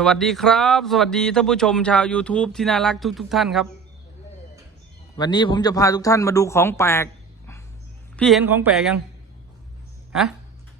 สวัสดีครับ สวัสดีท่านผู้ชมชาว YouTube ที่น่ารักทุกทท่านครับ วันนี้ผมจะพาทุกท่านมาดูของแปลก พี่เห็นของแปลกยังฮะ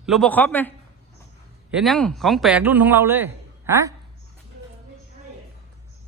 โรบอคอปไหมเห็นยังของแปลกรุ่นของเราเลยฮะ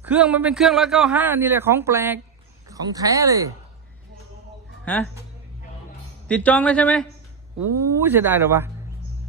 เครื่องมันเป็นเครื่องร้อยเก้าห้านี่แหละของแปลกของแท้เลยฮะติดจองแล้วใช่ไหมอู้เสียดายหรอวะ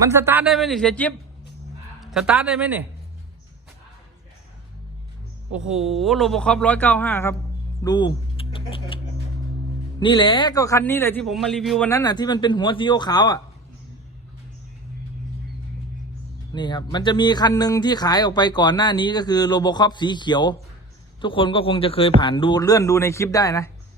มันสตาร์ทได้ไหมนี่เสียจิ๊บสตาร์ทได้ไหมนี่ โอ้โหโรบอคอปร้อยเก้าห้าครับ ดู นี่แหละก็คันนี้แหละที่ผมมารีวิววันนั้นอะที่มันเป็นหัวสีโอขาวอะ นี่ครับ มันจะมีคันหนึ่งที่ขายออกไปก่อนหน้านี้ก็คือโรบอคอปสีเขียว ทุกคนก็คงจะเคยผ่านดูเลื่อนดูในคลิปได้นะ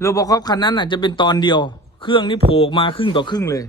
โรบอคอปคันนั้นอะจะเป็นตอนเดียว เครื่องนี่โผล่มาครึ่งต่อครึ่งเลย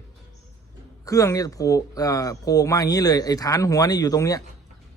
เครื่องนี่โผล่เอ่อโผล่มาอย่างนี้เลยไอ้ฐานหัวนี่อยู่ตรงเนี้ย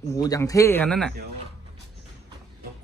โอ้โหอย่างเท่คันนั้นอะเดี๋ยว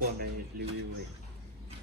กวนไปรีวิวเลย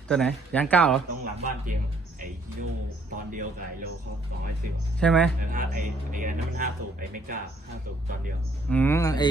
ตัวไหนยางเก้าเหรอ ตรงหลังบ้านเจียงไอ้ฮีโน่ตอนเดียวกับไอ้โลเขาสองร้อยสิบใช่ไหมแต่ถ้าไอ้ไอ้อันนั้นมันห้าสูบไอ้ไม่กล้าห้าสูบตอนเดียวอืมไอ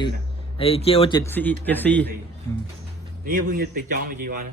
ไอเจโอเจ็ดซีเจ็ดซีนี่เพิ่งจะติดจองไปกี่วัน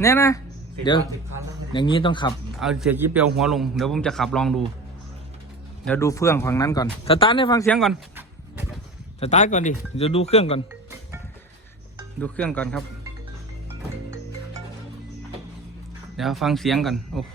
เนี่ยนะสิบเดี๋ยวสิบคันแล้วอย่างนี้ต้องขับ เอาเสียกิ๊บเปียวหัวลง เดี๋ยวผมจะขับลองดู เดี๋ยวดูเครื่องฝั่งนั้นก่อน สตาร์ทให้ฟังเสียงก่อน สตาร์ทก่อนดิ เดี๋ยวดูเครื่องก่อน ดูเครื่องก่อนครับ ดี๋ยวฟังเสียงก่อน โอ้โห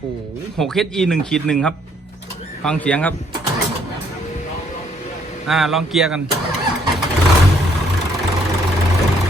หกเอหนึ่งขีดหนึ่งครับ ฟังเสียงครับ อ่า ลองเกียร์กัน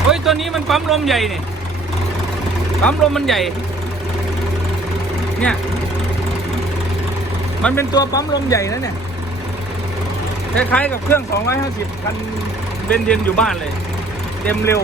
เฮ้ย ตัวนี้มันปั๊มลมใหญ่นี่ ปั๊มลมมันใหญ่ เนี่ย มันเป็นตัวปั๊มลมใหญ่นะเนี่ย คล้ายๆกับเครื่อง 250คันเบนเดนอยู่บ้านเลย เต็มเร็ว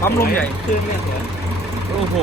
ปั๊มลมใหญ่ เครื่องเนี่ยสวยโอ้โห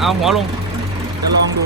เอาหัวลง จะลองดู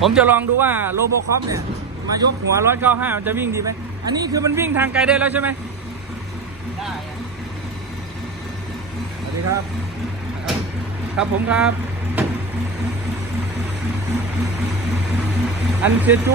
ผมจะลองดูว่าโรบอคอปเนี่ย มายกหัว195มันจะวิ่งดีไหม อันนี้คือมันวิ่งทางไกลได้แล้วใช่ไหมได้อะสวัสดีครับ ครับผมครับ อันเสียจู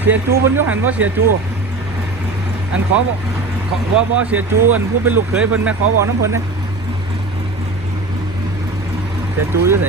เสียจูบนยุหันว่าเสียจู อันขอบอกขอว่าว่าเสียจูอันผู้เป็นลูกเขยเพิ่นแม่ขอบอกน้ำเพิ่นนะ เสียจูอยู่ไหน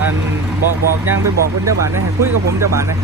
อันบอกบอกยังไปบอกเพิ่นเจ้าบ้านนะคุยกับผมเจ้าบ้านนะ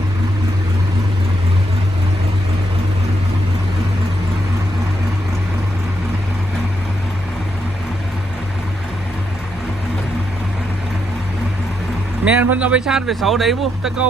แมนเพิ่นเอาไปชาร์จไปเสาใดบุตะเก้า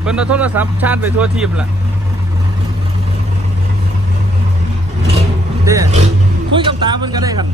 เพิ่นเอาโทรศัพท์ชาร์จไปทั่วทีมล่ะเด้ คุยกับตาเพิ่นก็ได้ครับ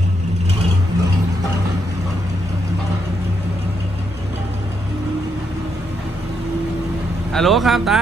ฮัลโหลครับตา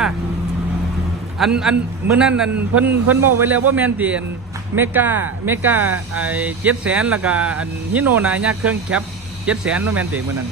อันอันมื้อนั้นอันเพิ่นเพิ่นบอกไว้แล้วว่าแม่นติอันเมกาเมกาไอ้700,000แล้วก็อันฮิโนนายักษ์เครื่องแคป700,000ว่าแม่นติมื้อนั้น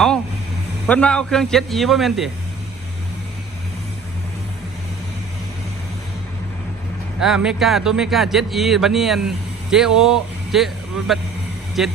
เอาเพิ่นมาเอาเครื่อง 7E บ่แม่นติอ่าเมกาตัวเมกา 7E บัดนี้อัน JO J บัด7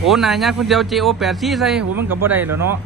โอ้นายยักษ์เพิ่นสิเดียว JO 84ใส่โหมันก็บ่ได้แล้วเนาะ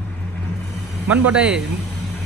มันบ่ได้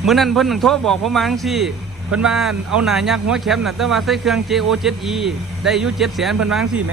มื้อนั้นเพิ่นโทรบอกผมมาจังซี่เพิ่นว่าเอาหนายักษ์หัวแคมน่ะแต่ว่าใส่เครื่อง JO 7E ได้อยู่7แสนเพิ่นว่าจังซี่แหม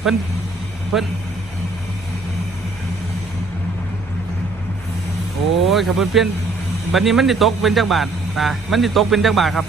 เพิ่นเพิ่น อ้ยครับเพิ่นเปลี่ยนบัดนี้มันสิตกเป็นจักบาทนะมันสิตกเป็นจักบาทครับ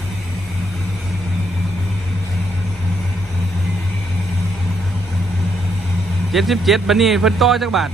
เจ็ดสิบเจ็ดบันนี้เพิ่นต่อจักบาท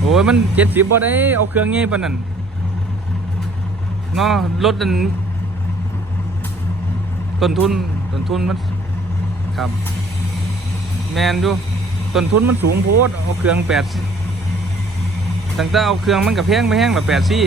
โอ้ยมันเจ็ดสิบบ่ได้เอาเครื่องงี้ปานนั้นเนาะรถอันต้นทุนต้นทุนมันครับ แมนอยู่ ต้นทุนมันสูงโพดเอาเครื่องแปดตั้งแต่เอาเครื่องมันกับแพงไม่แห้งแบบแปดซี่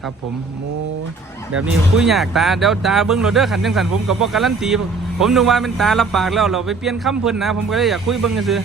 ครับผมโมแบบนี้คุยยากตาเดี๋ยวตาเบิ้งโรเดอร์ขันจังสันผมกับบอกการันตีผมนึกว่าเป็นตารับปากแล้วเราไปเปลี่ยนคำเพิ่นนะ ผมก็เลยอยากคุยเบิ้งกันซื้อ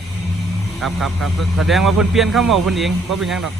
ครับครับครับแสดงว่าเพิ่นเปลี่ยนคำเว่าเพิ่นเองเพราะเป็นยังดอก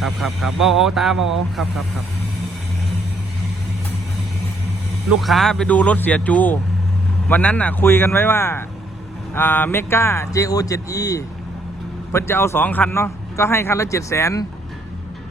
ครับครับครับเบาเอาตาเบาเอาครับครับครับลูกค้าไปดูรถเสียจู วันนั้นน่ะคุยกันไว้ว่าเมกา JO7E เพิ่นจะเอาสองคันเนาะก็ให้คันละเจ็ดแสน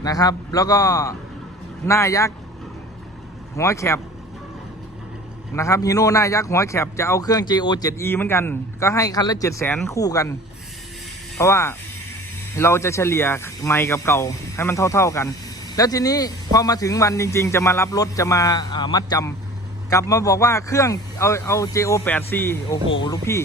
นะครับ แล้วก็หน้ายักษ์หัวแคบนะครับฮีโน่หน้ายักษ์หัวแคบจะเอาเครื่อง JO7E เหมือนกัน ก็ให้คันละเจ็ดแสนคู่กัน เพราะว่าเราจะเฉลี่ยใหม่กับเก่าให้มันเท่า ๆกัน แล้วทีนี้พอมาถึงวันจริง ๆ จะมารับรถจะมาอ่ามัดจำ กลับมาบอกว่าเครื่องเอาเอา JO8C โอ้โห ลูกพี่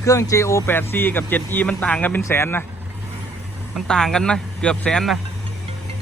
เครื่อง JO8C กับ 7E มันต่างกันเป็นแสนนะ มันต่างกันนะ เกือบแสนนะ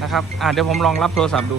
นะครับอ่าเดี๋ยวผมลองรับโทรศัพท์ดู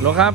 โหลครับ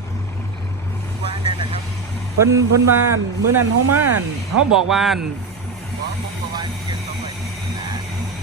เพิ่นเพิ่นมามื้อนั้นเฮามานเฮาบอกว่า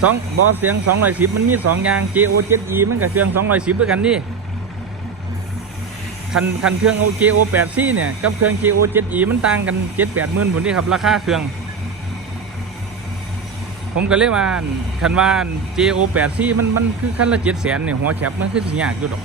สองบอเสียง210มันมีสองอย่าง JO7E มันกับเครื่อง210ด้วยกันนี่ คันคันเครื่อง JO 8 c เนี่ยกับเครื่อง JO 7 e มันต่างกัน7 8หมื่นผลนี่ครับ ราคาเครื่อง ผมก็เลยว่าคันว่า JO 8 c มันมันคือคันละ7แสนเนี่ยหัวแคบมันคือสิยากอยู่ดอก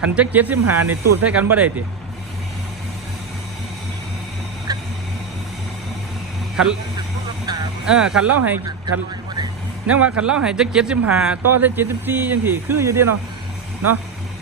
คันจัก75นี่ตูดใส่กันบ่ได้ติคันเออคันเล่าให้คันยังว่าคันเล่าให้จัก75ต่อใส่74จังซี่คืออยู่ดิเนาะเนาะ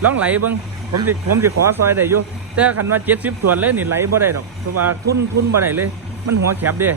ลองไหลเบิ่ง ผมสิผมสิขอซอยได้อยู่แต่คันว่าเจ็ดสิบถวนเลยนี่ไหลบ่ได้ดอกเพราะว่าทุนทุนบ่ได้เลย มันหัวแคบเด้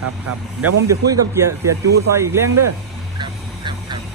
ครับครับเดี๋ยวผมจะคุยกับเสียเสียจูซอยอีกแรงเด้อ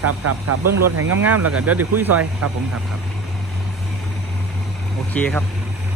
ครับครับครับเบิ้องรถแห่งงามๆแล้วก็เดี๋ยวจะคุยซอยครับผมครับครับโอเคครับ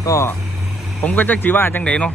ก็ผมก็จะจีว่าจังไดเนาะ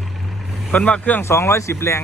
เพิ่นว่าเครื่อง 210 แรง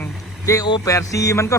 JO 8C มันก็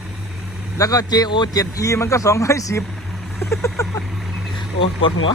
210 แล้วก็ JO 7E มันก็ 210 โอ้ปวดหัว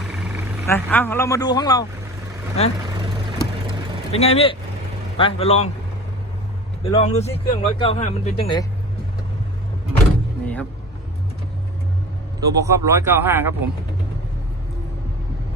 นะเอาเรามาดูของเรานะเป็นไงพี่ไปไปลอง ไปลองดูสิเครื่อง195มันเป็นจังไหนนี่ครับโรบอคอป195ครับผม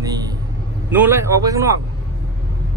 นี่นู่นเลยออกไปข้างนอก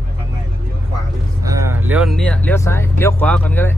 ไปข้างในแล้วเลี้ยวขวาหรืออ่าเลี้ยวเนี่ยเลี้ยวซ้ายเลี้ยวขวาก่อนก็ได้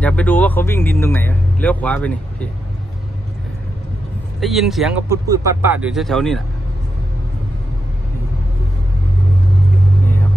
อยากไปดูว่าเขาวิ่งดินตรงไหนอะเลี้ยวขวาไปนี่พี่ได้ยินเสียงก็ปุดปุดปัดปัดอยู่แถวๆนี่แหละ นี่ครับ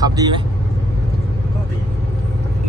ขับดีไหมก็ดี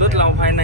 รถเราภายใน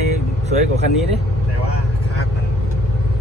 สวยกว่าคันนี้ดิแต่ว่าคาดมัน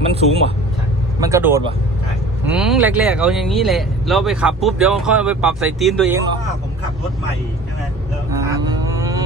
มันสูงป่ะใช่มันกระโดดป่ะใช่อืมแรกๆเอาอย่างนี้แหละเราไปขับปุ๊บเดี๋ยวค่อยเอาไปปรับใส่ตีนตัวเองเพเนาะราะว่าผมขับรถใหม่ใช่ไหมแล้วอ๋อคาดมัน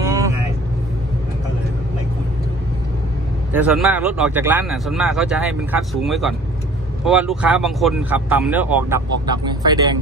ดีไงมันก็เลยไม่คุ้นแต่ส่วนมากรถออกจากร้านน่ะส่วนมากเขาจะให้เป็นคัดสูงไว้ก่อน เพราะว่าลูกค้าบางคนขับต่ำแล้วออกดับออกดับไงไฟแดง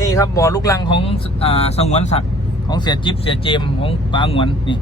นี่ครับบ่อลูกลังของอ่าสงวนศักดิ์ของเสียจิ๊บเสียเจมของปลาหงวนนี่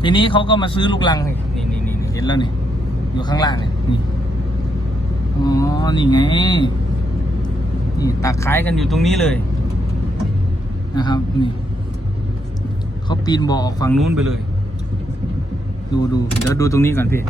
ทีนี้เขาก็มาซื้อลูกลังนี่นี่นี่นี่เห็นแล้วนี่อยู่ข้างล่างเนี่ยนี่อ๋อนี่ไงนี่ตักขายกันอยู่ตรงนี้เลยนะครับ นี่เขาปีนบ่อออกฝั่งนู้นไปเลย ดูดูเดี๋ยวดูตรงนี้ก่อนพี่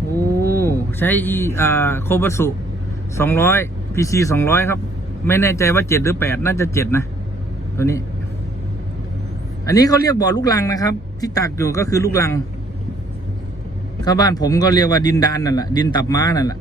โอ้ใช้อีอ่าโคบัสุสองร้อยพีซีสองร้อยครับ ไม่แน่ใจว่าเจ็ดหรือแปดน่าจะเจ็ดนะ ตัวนี้ อันนี้เขาเรียกบ่อลูกลังนะครับ ที่ตักอยู่ก็คือลูกลังข้าบ้านผมก็เรียกว่าดินดานนั่นแหละดินตับม้านั่นแหละ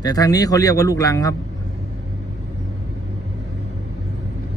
แต่ทางนี้เขาเรียกว่าลูกลังครับ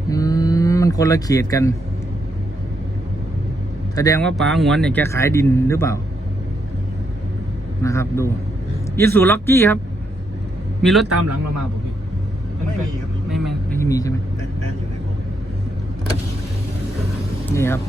อืมมันคนละเขตกัน แสดงว่าป๋าหงวนเนี่ยแกขายดินหรือเปล่า นะครับ ดูยินสูล็อกกี้ครับ มีรถตามหลังเรามาบอกพี่ ไม่มีครับ ไม่ไม่ไม่มีใช่ไหมแต่แต่อยู่ในผมนี่ครับ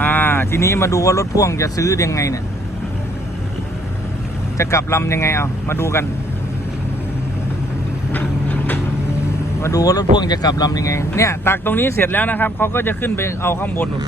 อ่า ทีนี้มาดูว่ารถพ่วงจะซื้อยังไงเนี่ย จะกลับลำยังไงเอามาดูกัน มาดูว่ารถพ่วงจะกลับลำยังไง เนี่ยตักตรงนี้เสร็จแล้วนะครับเขาก็จะขึ้นไปเอาข้างบนนู่น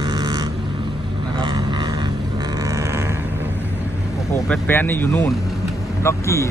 นะครับโอ้โหแป๊ดๆนี่อยู่นู่นล็อกกี้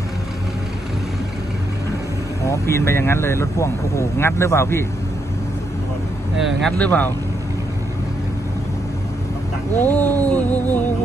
อ๋อปีนไปอย่างนั้นเลยรถพ่วงโอ้โหงัดหรือเปล่าพี่ เอองัดหรือเปล่าโอ้โห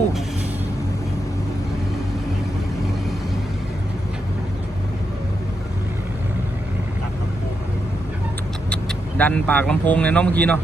ดันปากลำโพงเลยเนาะเมื่อกี้เนาะ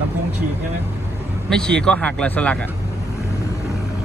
รถตัดฉีกใช่ไหมไม่ฉีกก็หักแหละสลักอะ่ะ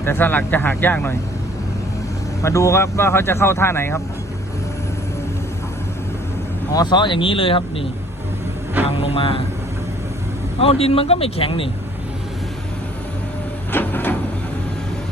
แต่สลักจะหักยากหน่อย มาดูครับว่าเขาจะเข้าท่าไหนครับ อ๋อซ้ออย่างนี้เลยครับนี่ทางลงมา เอาดินมันก็ไม่แข็งนี่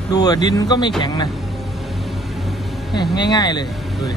ดูดินก็ไม่แข็งนะง่าย ๆ เลยดูดิ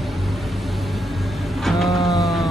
เอ่อ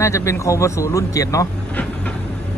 น่าจะเป็นโคบสุรุ่นเจ็ดเนาะ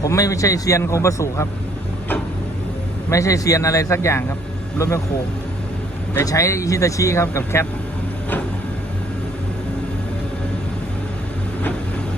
ผมไม่ไม่ใช่เซียนโคบสุครับ ไม่ใช่เซียนอะไรสักอย่างครับ รถแมคโคร แต่ใช้ฮิตาชิครับกับแคป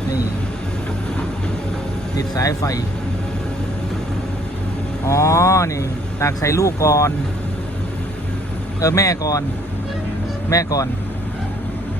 นี่ ติดสายไฟ อ๋อ นี่ ตักใส่ลูกก่อน เออ แม่ก่อน แม่ก่อน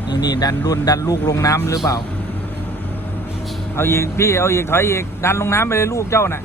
นี่นี่ดันรุ่นดันลูกลงน้ำหรือเปล่า เอาอีก พี่ เอาอีก ถอยอีก ดันลงน้ำไปเลยลูกเจ้านะ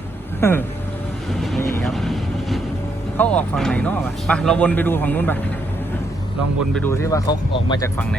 นี่ครับ เขาออกฝั่งไหนเนาะวะไปเราวนไปดูฝั่งนู้นไปลองวนไปดูที่ว่าเขาออกมาจากฝั่งไหน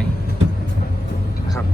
นะครับ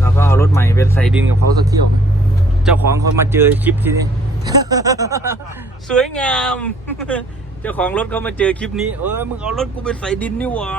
แล้วก็เอารถใหม่เป็นใส่ดินกับเขาสักเที่ยวไหมเจ้าของเขามาเจอคลิปที่นี่ สวยงาม เจ้าของรถเขามาเจอคลิปนี้ เออมึงเอารถกูไปใส่ดินนี่หวะ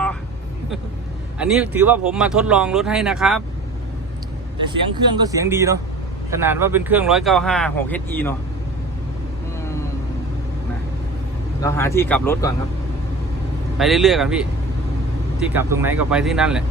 อันนี้ถือว่าผมมาทดลองรถให้นะครับ แต่เสียงเครื่องก็เสียงดีเนาะขนาดว่าเป็นเครื่อง195 6 HE เนาะอืมนะ เราหาที่กลับรถก่อนครับ ไปเรื่อยๆกันพี่ ที่กลับตรงไหนก็ไปที่นั่นแหละ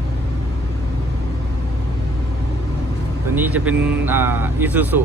ตัวนี้จะเป็นอ่าอิซูซุ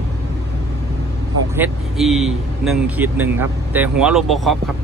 6 HE 1ขีด1ครับ แต่หัวโรโบคอปครับ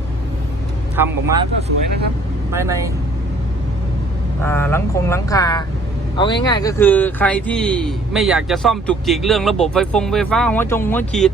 ทำออกมาก็สวยนะครับ ภายในอ่าหลังคงหลังคา เอาง่าย ๆ ก็คือใครที่ไม่อยากจะซ่อมจุกจิกเรื่องระบบไฟฟงไฟฟ้าหัวจงหัวขีด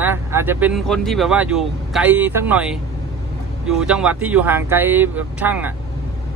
นะ อาจจะเป็นคนที่แบบว่าอยู่ไกลสักหน่อย อยู่จังหวัดที่อยู่ห่างไกลแบบช่างอะ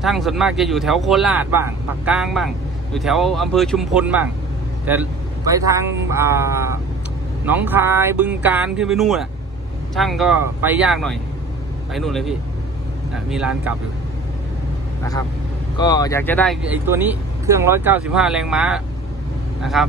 ช่างส่วนมากจะอยู่แถวโคราชบ้างปากกลางบ้าง อยู่แถวอำเภอชุมพลบ้าง แต่ไปทางอ่าหนองคายบึงการขึ้นไปนู่นอะ ช่างก็ไปยากหน่อย ไปนู่นเลยพี่มีร้านกลับอยู่นะครับ ก็อยากจะได้ไอ้ตัวนี้เครื่อง 195 แรงม้านะครับ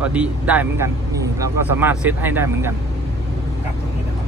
ก็ดีได้เหมือนกันนี่เราก็สามารถเซตให้ได้เหมือนกันกลับตรงนี้นะครับ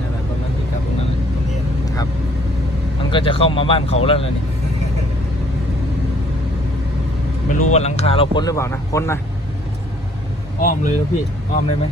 นี่แหละตรงนั้นที่กลับตรงนั้นเลยตรงนี้ครับ มันก็จะเข้ามาบ้านเขาแล้วเลยนี่ไม่รู้ว่าหลังคาเราพ้นหรือเปล่านะพ้นนะอ้อมเลยนะพี่อ้อมได้ไหม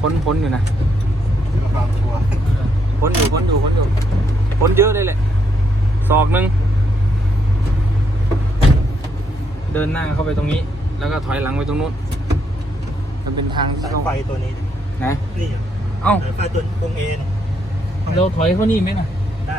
พ้นพ้นอยู่นะก็ความชัวร์พ้นอยู่พ้นอยู่พ้นอยู่พ้นเยอะเลยแหละศอกหนึ่ง เดินหน้าเข้าไปตรงนี้ แล้วก็ถอยหลังไปตรงนู้นมันเป็นทางที่สายเข้าไฟตัวนี้นะ นี่เอ้า สายไฟตัวตรงเอ็นเราถอยเข้านี่ไหมนะได้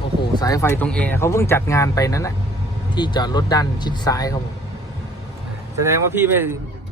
โอ้โหสายไฟตรงเอเขาเพิ่งจัดงานไปนั้นแหละที่จอดรถด้านชิดซ้ายครับผมแสดงว่าพี่ไม่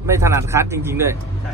ไม่ถนัดคัดจริงๆด้วยใช่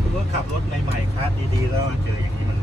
คือว่าขับรถใหม่ๆคลาสดีๆ แล้วมาเจออย่างนี้มัน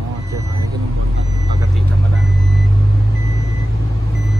อ๋อเจอสายขึ้นบนนั้นปกติธรรมดา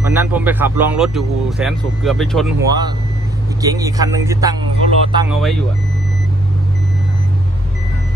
วันนั้นผม ไปขับลองรถอยู่หูแสนสุขเกือบไปชนหัวเก๋งอีกคันหนึ่งที่ตั้งเขารอตั้งเอาไว้อยู่อะ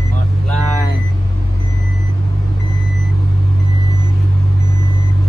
หมดลาย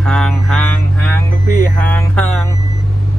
ห่างห่างห่างลูกพี่ห่างห่าง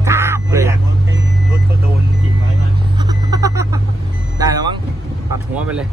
กราบ ไม่ เลย อยากว่าให้รถเขาโดนกิ่งไม้มา ได้แล้วมั้งปัดหัวไปเลย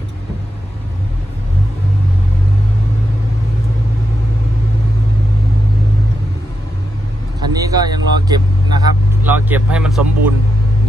อันนี้ก็ยังรอเก็บนะครับ รอ เก็บให้มันสมบูรณ์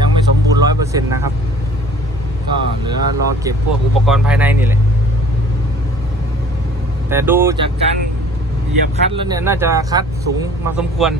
ยังไม่สมบูรณ์ร้อยเปอร์เซ็นต์นะครับ ก็เหลือรอเก็บพวกอุปกรณ์ภายในนี่แหละ แต่ดูจากการเหยียบคัดแล้วเนี่ยน่าจะคัดสูงมาสมควร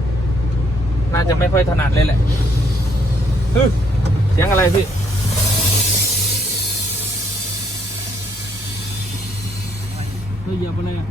น่าจะไม่ค่อยถนัดเลยแหละฮึเสียงอะไรพี่เฮ้ยเหยียบอะไรอะ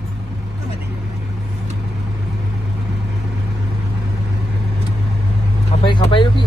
ขับ ไปขับไปดูพี่